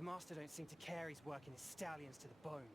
The master don't seem to care he's working his stallions to the bone.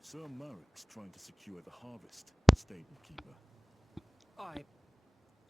Sir Marek's trying to secure the harvest, stable keeper. I...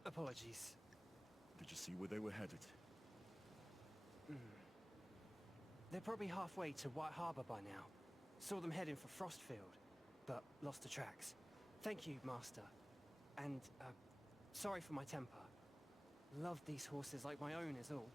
Apologies. Did you see where they were headed? They're probably halfway to White Harbour by now. Saw them heading for Frostfield, but lost the tracks. Thank you, Master. And, uh, sorry for my temper. Love these horses like my own is all.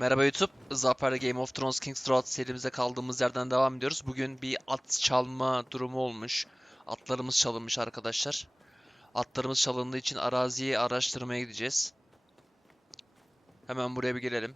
Merhaba YouTube. Zafer'le Game of Thrones King's Road serimize kaldığımız yerden devam ediyoruz. Bugün bir at çalma durumu olmuş. Atlarımız çalınmış arkadaşlar. Atlarımız çalındığı için araziyi araştırmaya gideceğiz. Hemen buraya bir gelelim.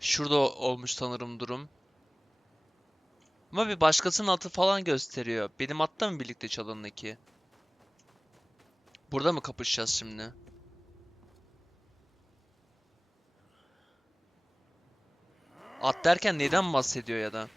Şurada olmuş sanırım durum. Ama bir başkasının atı falan gösteriyor. Benim atla mı birlikte çalındı ki? Burada mı kapışacağız şimdi? At derken neyden bahsediyor ya da?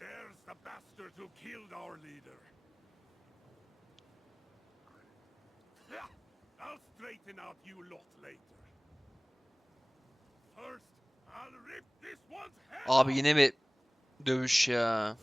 There's the bastard who killed our leader. I'll straighten out you lot later. First, I'll rip this one's head Abi yine mi dövüş ya?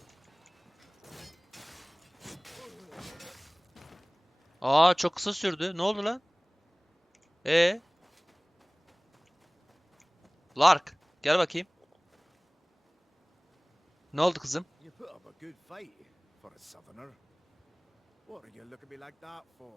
Aa çok kısa sürdü. Ne oldu lan? E Lark, gel bakayım. Ne oldu kızım? You put up a good fight for a southerner. What are you looking at me like that for?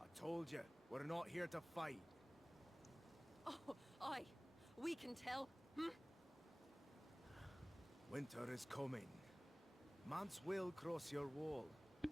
I told you, we're not here to fight. Oh, aye. We can tell. Hmm? Winter is coming. Mance will cross your wall,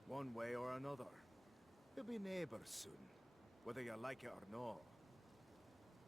one way or another. You'll be neighbours soon, whether you like it or not.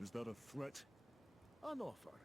Is that a threat? An offer.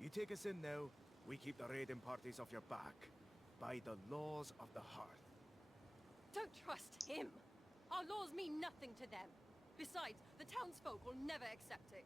You take us in now, we keep the raiding parties off your back. By the laws of the hearth. Don't trust him. Our laws mean nothing to them. Besides, the townsfolk will never accept it.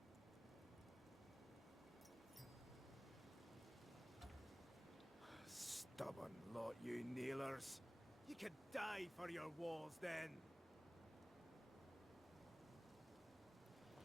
Stubborn lot, you nailers. You could die for your walls then.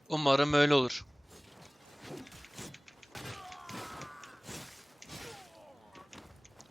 Umarım öyle olur.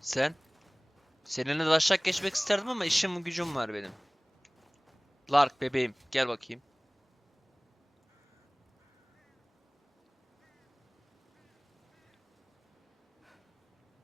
Sen? Seninle de aşağı geçmek isterdim ama işim gücüm var benim. Lark bebeğim gel bakayım.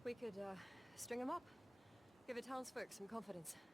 We could, uh, string him up. Give the townsfolk some confidence.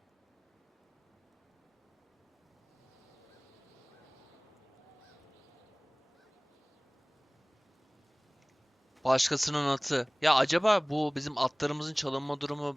Başkasının atı. Ya acaba bu bizim atlarımızın çalınma durumu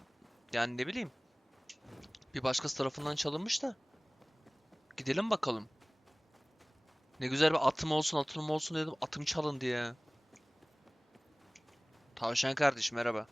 yani ne bileyim. Bir başkası tarafından çalınmış da. Gidelim bakalım. Ne güzel bir atım olsun atım olsun dedim. Atım çalındı ya. Tavşan kardeş merhaba.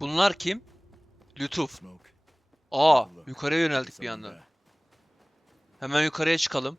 Bunlar kim? Lütuf. Aa, yukarıya yöneldik bir anda. Hemen yukarıya çıkalım.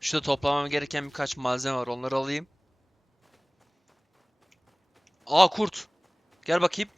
Şurada toplamam gereken birkaç malzeme var. Onları alayım. Aa kurt. Gel bakayım.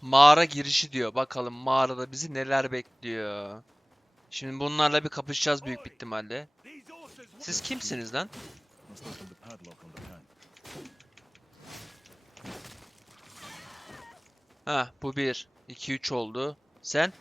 Mağara girişi diyor. Bakalım mağarada bizi neler bekliyor. Şimdi bunlarla bir kapışacağız büyük bir ihtimalle. Siz kimsiniz lan? Ha bu bir. 2 3 oldu. Sen?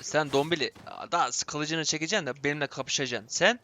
Sen dombili. Daha kılıcını çekeceksin de benimle kapışacaksın. Sen?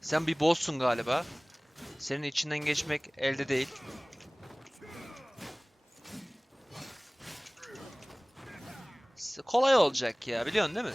Sen bir boss'sun galiba. Senin içinden geçmek elde değil. Kolay olacak ya biliyorsun değil mi?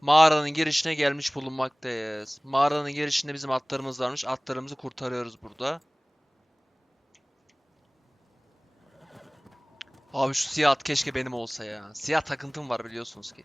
Mağaranın girişine gelmiş bulunmaktayız. Mağaranın girişinde bizim atlarımız varmış. Atlarımızı kurtarıyoruz burada. Abi şu siyah at keşke benim olsa ya. Siyah takıntım var biliyorsunuz ki.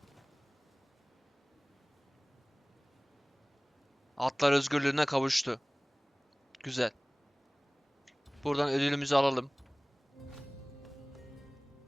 Atlar özgürlüğüne kavuştu. Güzel. Buradan ödülümüzü alalım.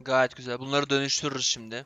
Gayet güzel. Bunları dönüştürürüz şimdi.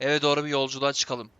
Eve doğru bir yolculuğa çıkalım.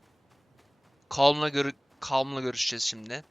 Calm'la görü Calm'la görüşeceğiz şimdi.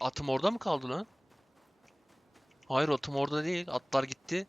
Atım orada mı kaldı lan? Hayır atım orada değil. Atlar gitti.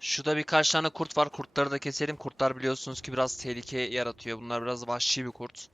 Şurada birkaç tane kurt var. Kurtları da keselim. Kurtlar biliyorsunuz ki biraz tehlike yaratıyor. Bunlar biraz vahşi bir kurt.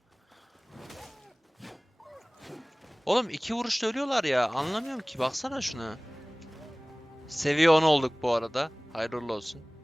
Oğlum iki vuruşta ölüyorlar ya. Anlamıyorum ki. Baksana şuna. Seviye 10 olduk bu arada. Hayırlı olsun.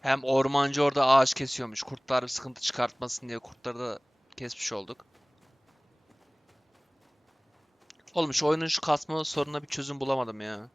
Hem ormancı orada ağaç kesiyormuş. Kurtlar bir sıkıntı çıkartmasın diye kurtları da kesmiş olduk. Oğlum şu oyunun şu kasma sorununa bir çözüm bulamadım ya.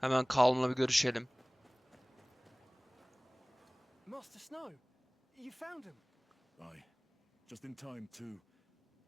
Hemen Calm'la bir görüşelim. Master Snow, you found him. Aye. Just in time, too.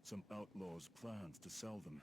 Some outlaws planned to sell them.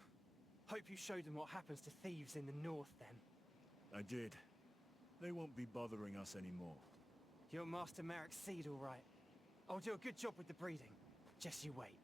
Hope you showed them what happens to thieves in the north then. I did. They won't be bothering us anymore. Your Master Merrick's seed all right. I'll do a good job with the breeding. Just you wait.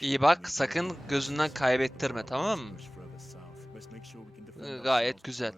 İyi bak, sakın gözünden kaybettirme, tamam mı? Ee, gayet güzel.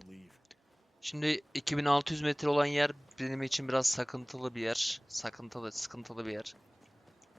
Şimdi 2600 metre olan yer benim için biraz sakıntılı bir yer. Sakıntılı, sıkıntılı bir yer.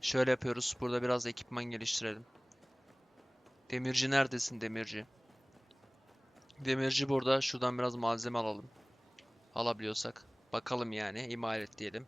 Şöyle yapıyoruz. Burada biraz ekipman geliştirelim. Demirci neredesin demirci? Demirci burada. Şuradan biraz malzeme alalım. Alabiliyorsak. Bakalım yani. İmal et diyelim.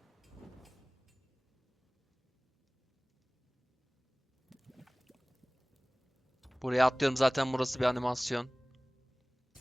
Buraya atlıyorum. Zaten burası bir animasyon.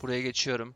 Buraya geçiyorum.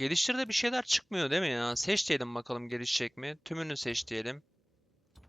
Geliştirde bir şeyler çıkmıyor değil mi ya? Seç diyelim bakalım gelişecek mi? Tümünü seç diyelim.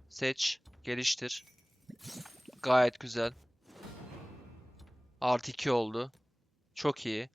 Seç. Geliştir. Gayet güzel. Artı 2 oldu. Çok iyi.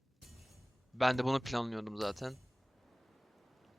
Ben de bunu planlıyordum zaten.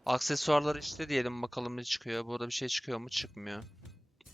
Aksesuarlar işte diyelim bakalım ne çıkıyor. Burada bir şey çıkıyor mu? Çıkmıyor.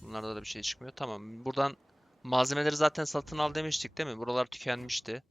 Bunlarda da bir şey çıkmıyor. Tamam. Buradan malzemeleri zaten satın al demiştik değil mi? Buralar tükenmişti.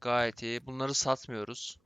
Gayet iyi. Bunları satmıyoruz.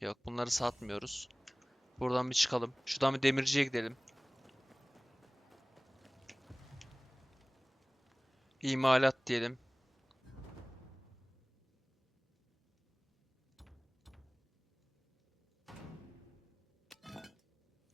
Yok bunları satmıyoruz. Buradan bir çıkalım. Şuradan bir demirciye gidelim. İmalat diyelim.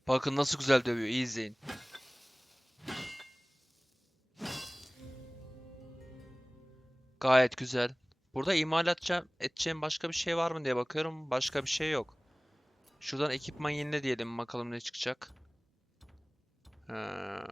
Bakın nasıl güzel dövüyor. İyi izleyin. Gayet güzel. Burada imalat edeceğim başka bir şey var mı diye bakıyorum. Başka bir şey yok. Şuradan ekipman yenile diyelim. Bakalım ne çıkacak. Ha.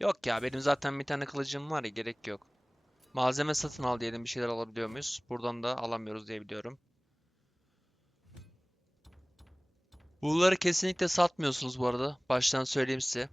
Yok ya benim zaten bir tane kılıcım var ya gerek yok. Malzeme satın al diyelim bir şeyler alabiliyor muyuz? Buradan da alamıyoruz diye biliyorum. Bunları kesinlikle satmıyorsunuz bu arada. Baştan söyleyeyim size.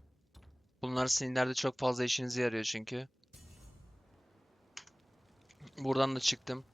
Bunlar sizin ileride çok fazla işinize yarıyor çünkü. Buradan da çıktım.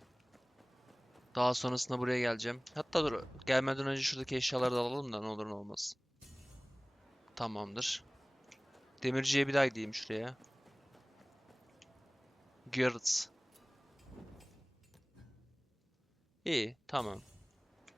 Daha sonrasında buraya geleceğim. Hatta dur gelmeden önce şuradaki eşyaları da alalım da ne olur ne olmaz. Tamamdır. Demirciye bir daha gideyim şuraya. Girds. İyi, tamam.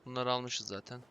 Bunları almışız zaten.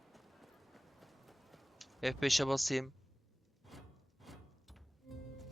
F5'e basayım.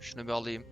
Şunu bir alayım.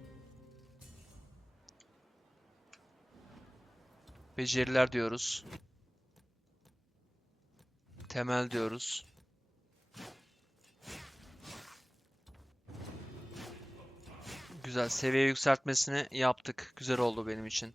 Beceriler diyoruz. Temel diyoruz. Güzel. Seviye yükseltmesini yaptık. Güzel oldu benim için.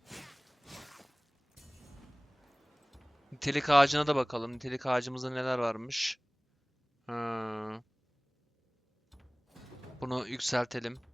Nitelik ağacına da bakalım. Nitelik ağacımızda neler varmış. Ha. Bunu yükseltelim.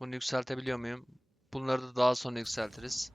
Bunu yükseltebiliyor muyum? Bunları da daha sonra yükseltiriz.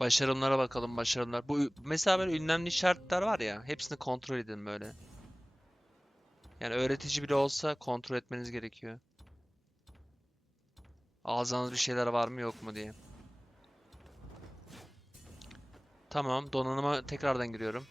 Başarımlara bakalım başarımlar. Bu mesela böyle ünlemli işaretler var ya. Hepsini kontrol edin böyle. Yani öğretici bile olsa kontrol etmeniz gerekiyor. Ağzınız bir şeyler var mı yok mu diye. Tamam, donanıma tekrardan giriyorum.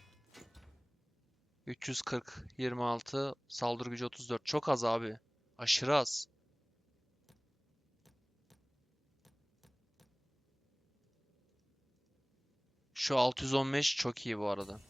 340, 26, saldırı gücü 34. Çok az abi. Aşırı az. Şu 615 çok iyi bu arada.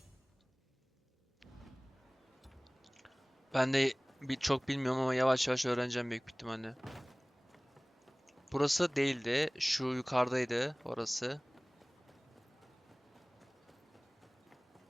Ben de bir çok bilmiyorum ama yavaş yavaş öğreneceğim büyük ihtimalle. Burası değildi. Şu yukarıdaydı orası.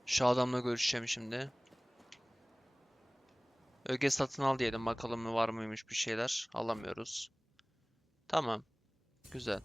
Şu adamla görüşeceğim şimdi. Öge satın al diyelim bakalım var mıymış bir şeyler. Alamıyoruz. Tamam. Güzel.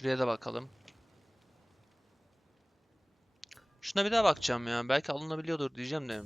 Şuraya da bakalım. Şuna bir daha bakacağım ya. Belki alınabiliyordur diyeceğim de.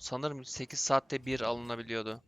Sanırım 8 saatte bir alınabiliyordu.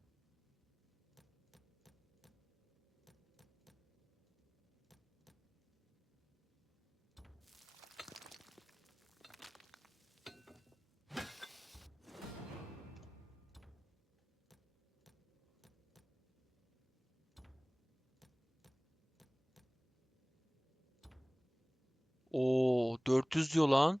Oo 400 diyor lan.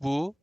Bu.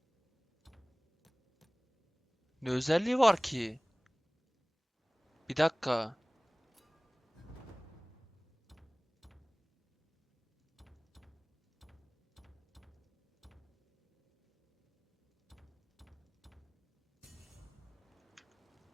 Ne özelliği var ki? Bir dakika.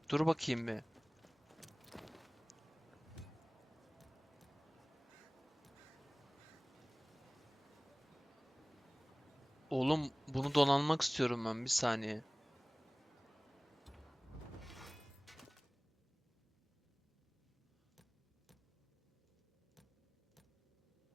Dur bakayım bir. Oğlum bunu donanmak istiyorum ben bir saniye.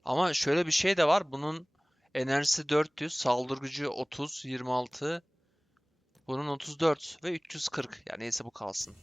Ama şöyle bir şey de var. Bunun enerjisi 400, saldırı gücü 30, 26. Bunun 34 ve 340. Yani neyse bu kalsın.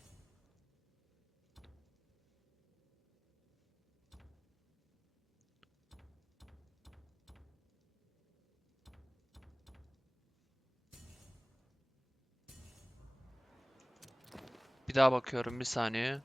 Bir daha bakıyorum bir saniye.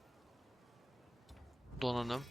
Donanım.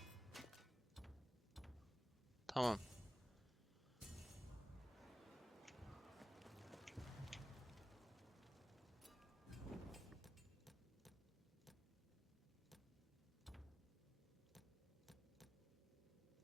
Tamam.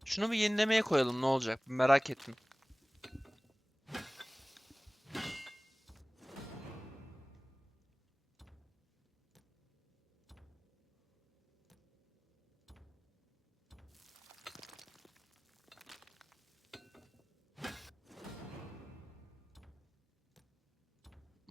Şunu bir yenilemeye koyalım ne olacak? Merak ettim.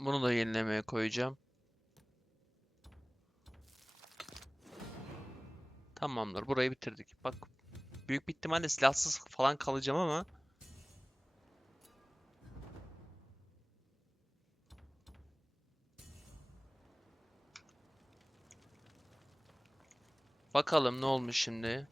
Bunu da yenilemeye koyacağım. Tamamdır. Burayı bitirdik. Bak büyük bir ihtimalle silahsız falan kalacağım ama Bakalım ne olmuş şimdi.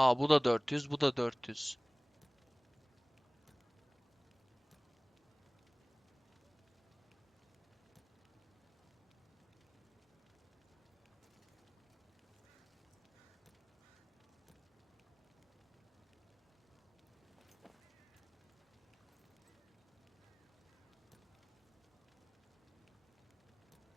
Aa bu da 400, bu da 400.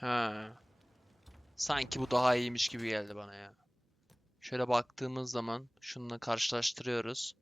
Ha. Sanki bu daha iyiymiş gibi geldi bana ya. Şöyle baktığımız zaman şununla karşılaştırıyoruz.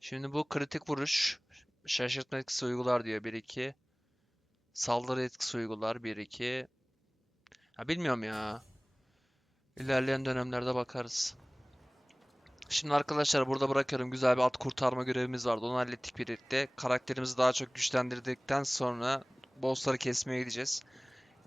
Şimdi bu kritik vuruş şaşırtma etkisi uygular diyor 1-2. Saldırı etkisi uygular 1-2. Ha bilmiyorum ya. İlerleyen dönemlerde bakarız. Şimdi arkadaşlar burada bırakıyorum. Güzel bir at kurtarma görevimiz vardı. Onu hallettik birlikte. Karakterimizi daha çok güçlendirdikten sonra bossları kesmeye gideceğiz.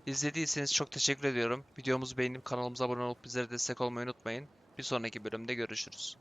İzlediyseniz çok teşekkür ediyorum. Videomuzu beğenip kanalımıza abone olup bizlere destek olmayı unutmayın. Bir sonraki bölümde görüşürüz.